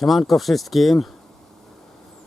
Siemanko wszystkim.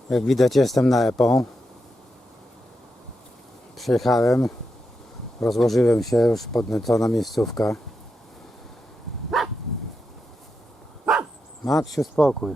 Jak widać jestem na Epą. Przyjechałem. Rozłożyłem się już podnęcona miejscówka. Maksiu spokój.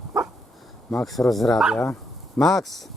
Max rozrabia. Max!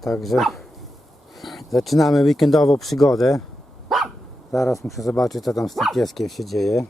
Także zaczynamy weekendową przygodę. Zaraz muszę zobaczyć co tam z tym pieskiem się dzieje.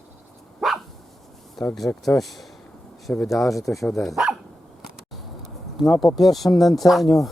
Także ktoś się wydarzy, to się odezwie. No po pierwszym nęceniu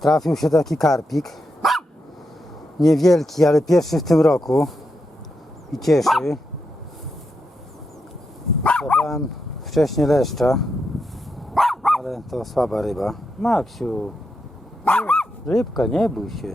trafił się taki karpik. Niewielki, ale pierwszy w tym roku. I cieszy. Chowałem wcześniej leszcza, ale to słaba ryba. Maksiu, rybka, nie bój się.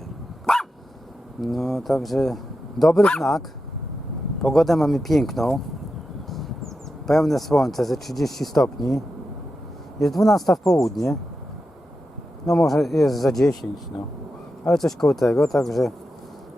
No także dobry znak. Pogodę mamy piękną. Pełne słońce ze 30 stopni. Jest 12 w południe. No może jest za 10, no. Ale coś koło tego, także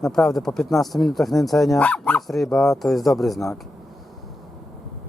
naprawdę po 15 minutach nęcenia jest ryba, to jest dobry znak.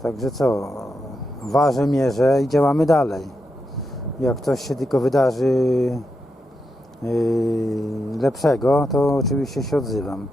Także co, ważę, mierzę i działamy dalej. Jak coś się tylko wydarzy yy, lepszego, to oczywiście się odzywam.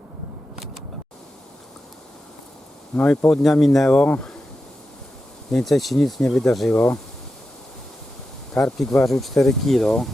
No i pół dnia minęło. Więcej się nic nie wydarzyło. Karpik ważył 4 kg.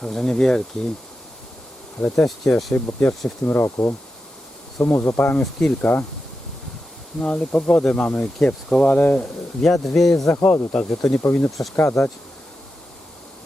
Także niewielki. Ale też cieszy, bo pierwszy w tym roku. Sumów złapałem już kilka. No ale pogodę mamy kiepską, ale wiatr wieje z zachodu, także to nie powinno przeszkadzać.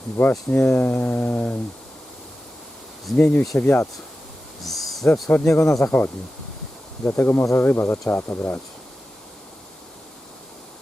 Właśnie zmienił się wiatr ze wschodniego na zachodni. Dlatego może ryba zaczęła to brać.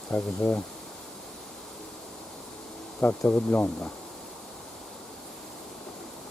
Także tak to wygląda.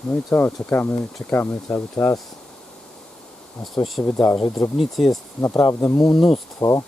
No i co, czekamy, czekamy cały czas, aż coś się wydarzy. Drobnicy jest naprawdę mnóstwo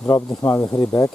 drobnych, małych rybek.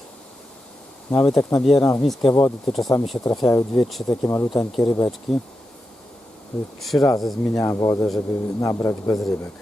Nawet jak nabieram w miskę wody, to czasami się trafiają dwie, trzy takie maluteńkie rybeczki. Trzy razy zmieniałem wodę, żeby nabrać bez rybek.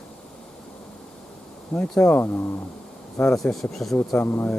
No i co, no. Zaraz jeszcze przerzucam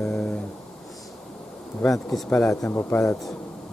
yy, wędki z peletem, bo pelet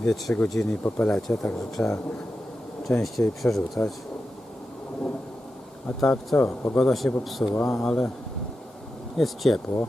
2-3 godziny po pelecie, także trzeba częściej przerzucać. A tak co, pogoda się popsuła, ale jest ciepło.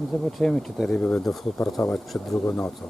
I zobaczymy, czy te ryby będą współpracować przed drugą nocą.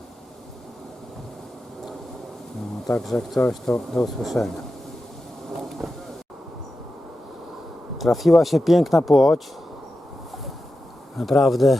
No, także jak coś, to do usłyszenia. Trafiła się piękna płoć. Naprawdę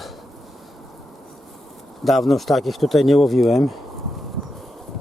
dawno już takich tutaj nie łowiłem.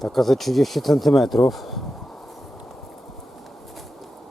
Taka ze 30 cm.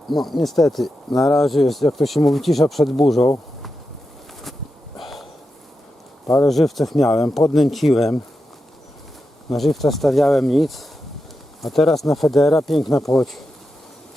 No niestety, na razie jest, jak to się mówi, cisza przed burzą. Parę żywców miałem, podnęciłem. Na żywca stawiałem nic. A teraz na Federa piękna płoć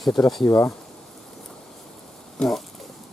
się trafiła. No,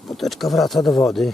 poteczka wraca do wody.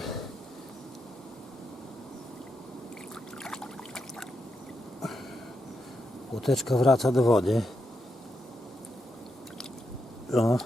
Łódeczka wraca do wody. No.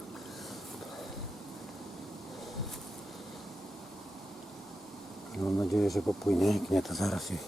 Mam nadzieję, że popłynie. Jak nie, to zaraz jej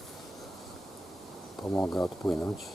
pomogę odpłynąć.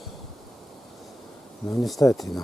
No niestety, no.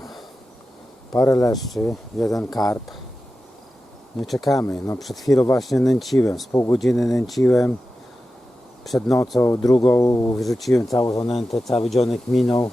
Parę leszczy, jeden karp. Nie czekamy. No przed chwilą właśnie nęciłem. Z pół godziny nęciłem. Przed nocą drugą wyrzuciłem całą zanętę, cały dzionek minął.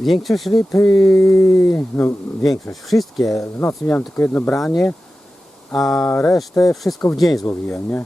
Większość ryb, yy, no większość, wszystkie. W nocy miałem tylko jedno branie, a resztę wszystko w dzień złowiłem, nie?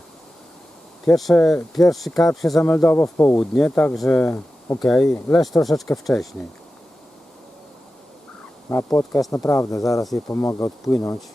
Pierwsze, pierwszy karp się zameldował w południe, także okej, leż troszeczkę wcześniej. A podcast naprawdę, zaraz jej pomogę odpłynąć.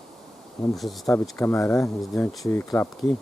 No, muszę zostawić kamerę i zdjąć y, klapki.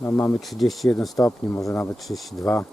No, mamy 31 stopni, może nawet 32.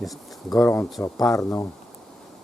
Jest gorąco, parno.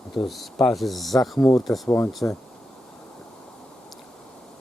No to sparzy z chmur te słońce.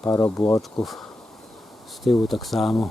Parę obłoczków. Z tyłu tak samo.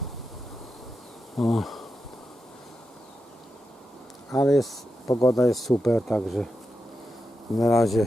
O. Ale jest, pogoda jest super, także na razie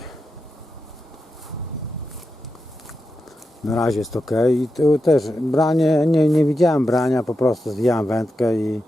na razie jest ok. I tu też branie, nie, nie widziałem brania, po prostu zwijałem wędkę i,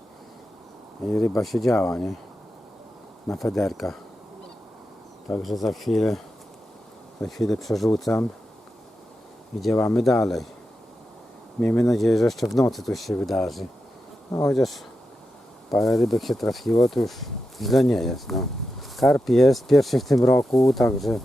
i ryba siedziała, nie? Na federkach. Także za chwilę, za chwilę przerzucam i działamy dalej. Miejmy nadzieję, że jeszcze w nocy coś się wydarzy. No chociaż parę rybek się trafiło, to już źle nie jest. No. Karp jest pierwszy w tym roku, także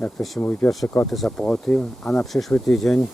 jak to się mówi, pierwsze koty za płoty, a na przyszły tydzień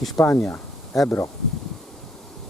Hiszpania, Ebro.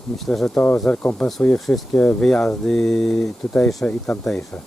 Myślę, że to zrekompensuje wszystkie wyjazdy tutejsze i tamtejsze.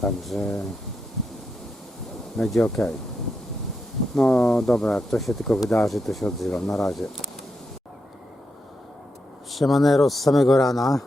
Także będzie ok. No dobra, jak to się tylko wydarzy, to się odzywam. Na razie. Siemanero z samego rana.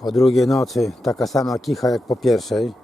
Po drugiej nocy taka sama kicha jak po pierwszej.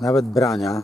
Nawet brania.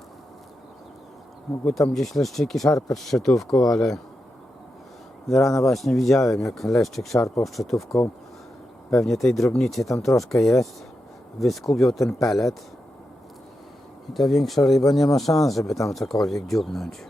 Mogły tam gdzieś leszczyki szarpać szczytówką, ale z rana właśnie widziałem jak leszczyk szarpał szczytówką. Pewnie tej drobnicy tam troszkę jest. Wyskubiał ten pelet. I ta większa ryba nie ma szans, żeby tam cokolwiek dziubnąć.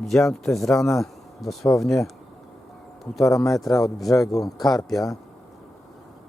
Widziałem tutaj z rana dosłownie półtora metra od brzegu karpia.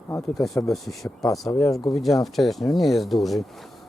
A tutaj sobie się pasał. Ja już go widziałem wcześniej. Nie jest duży.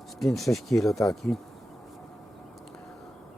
Z 5-6 kilo taki.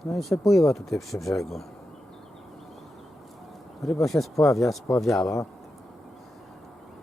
No i się pływa tutaj przy brzegu. Ryba się spławia, spławiała.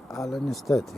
Ale niestety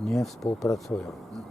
nie współpracują.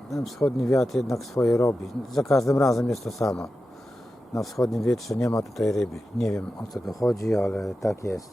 Ten wschodni wiatr jednak swoje robi. Za każdym razem jest to samo. Na wschodnim wietrze nie ma tutaj ryby. Nie wiem o co to chodzi, ale tak jest.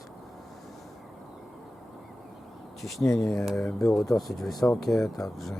Ciśnienie było dosyć wysokie, także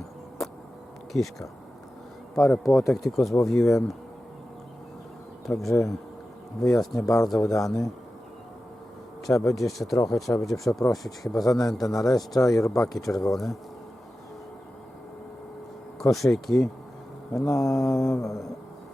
kiszka. Parę płotek tylko złowiłem. Także wyjazd nie bardzo udany. Trzeba będzie jeszcze trochę, trzeba będzie przeprosić chyba zanętę na leszcza i robaki czerwone. Koszyki. Na,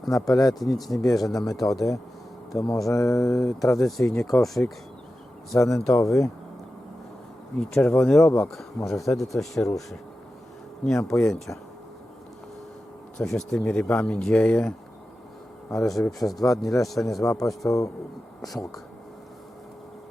na pelety nic nie bierze na metodę. To może tradycyjnie koszyk zanętowy i czerwony robak. Może wtedy coś się ruszy. Nie mam pojęcia. Co się z tymi rybami dzieje. Ale żeby przez dwa dni leszcza nie złapać, to szok.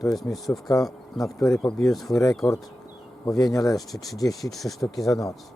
To jest miejscówka, na której pobiłem swój rekord łowienia leszczy. 33 sztuki za noc.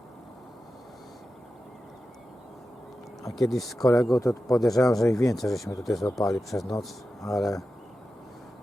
A kiedyś z kolegą to podejrzewam, że ich więcej żeśmy tutaj złapali przez noc, ale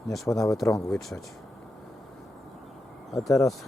nie szło nawet rąk wytrzeć. A teraz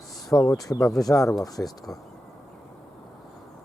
swołocz chyba wyżarła wszystko.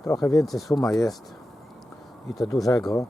Trochę więcej suma jest i to dużego.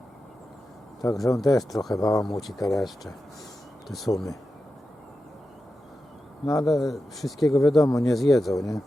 Także on też trochę bałamuci te leszcze, te sumy. No ale wszystkiego wiadomo, nie zjedzą, nie?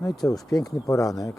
No i co już, piękny poranek.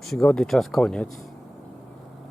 Przygody czas koniec.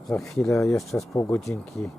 Za chwilę jeszcze z pół godzinki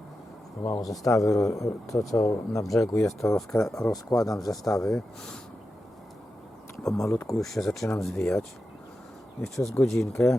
mam zestawy. To co na brzegu jest to rozkładam zestawy. Pomalutku już się zaczynam zwijać. Jeszcze z godzinkę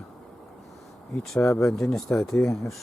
i trzeba będzie niestety już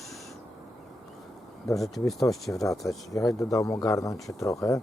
do rzeczywistości wracać. Jechać do domu, ogarnąć się trochę.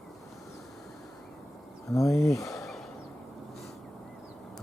No i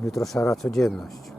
jutro szara codzienność.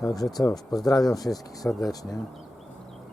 Także cóż, pozdrawiam wszystkich serdecznie.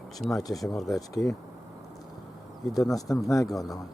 Trzymajcie się mordeczki. I do następnego, no.